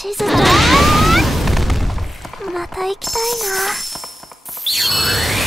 しずちゃんまた行きたいな。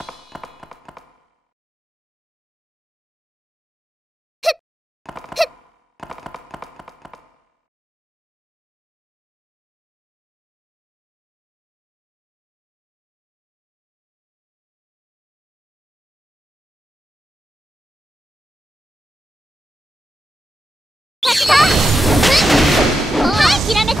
もう諦めて。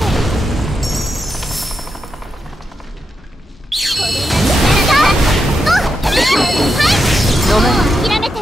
諦めて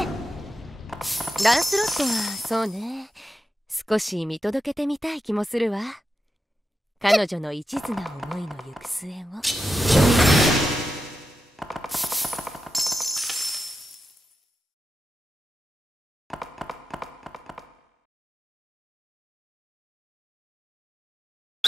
ランスロットはそうね。少し見届けてみたい気もするわ。彼女の一途な思いの行く末を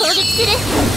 攻撃する。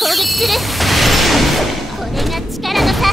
攻撃するこれが力の差。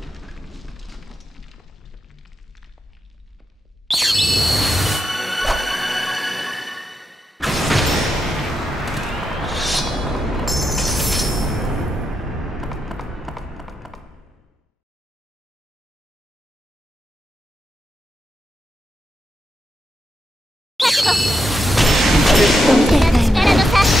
覚悟。これが力の差。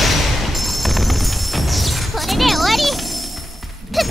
で終わり。ふっ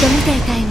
と見ていたいわ。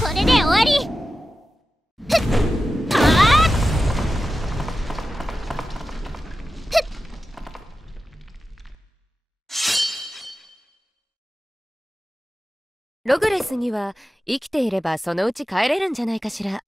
これで終わりログレスには生きていればそのうち帰れるんじゃないかしら。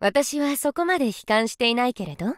私はそこまで悲観していないけれど。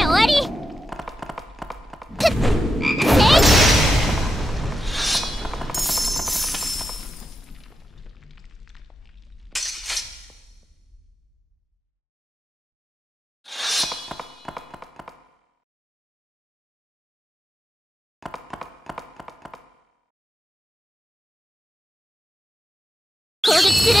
するも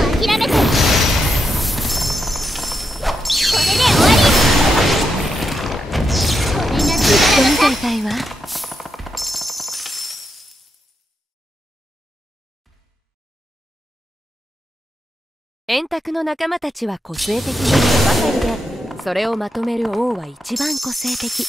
う諦めて。これで終わり。これがずっと見ていた。いわ円卓の仲間たちは個性的なばかりでそれをまとめる王は一番個性的。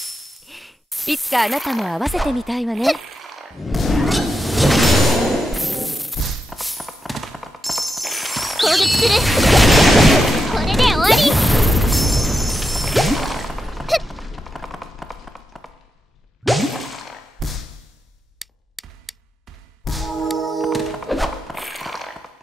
いつかあなたも合わせてみたいわね差攻撃す。るこれで終わり。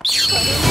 これ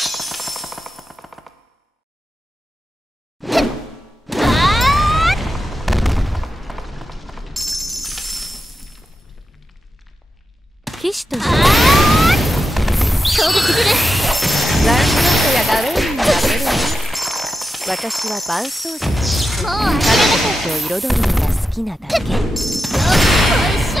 私は伴奏者。もう彼女諦めたちを彩るのが好きなだけ。よっこいし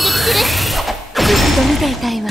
撃する。ずっと見てい。たい。わ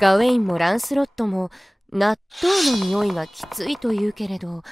ガウェインもランスロットも納豆の匂い。がきつい。と言うけれど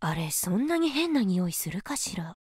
あれそんなに変な匂いするかしら？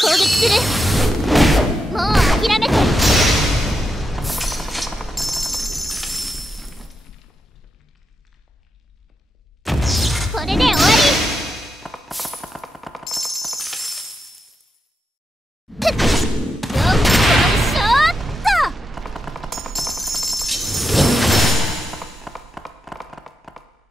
攻撃する。もう諦めて。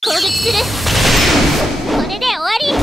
攻撃する。これで終わり。も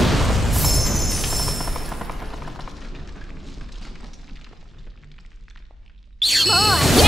う諦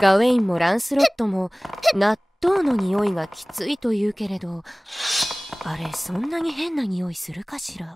ガウェインもランスロットも納豆の匂いがきついと言うけれどあれそんなに変な匂いするかしら？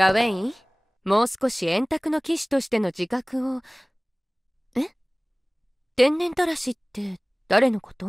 ガウェイン？もう少し円卓の騎士としての自覚を。え？天然たらしって誰のこと？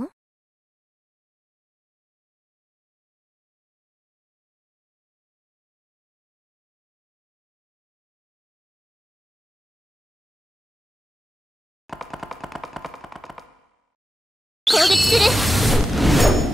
攻撃する。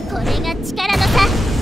これが力の差。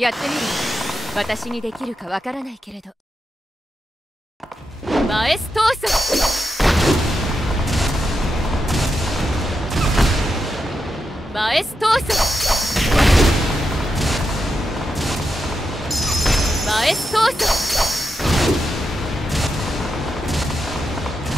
やってみる。私にできるかわからないけれど。マエストーソマエストーソマエストーソ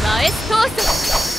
マエストーソ